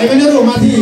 ไอ้ไม่ได้รู้มาที่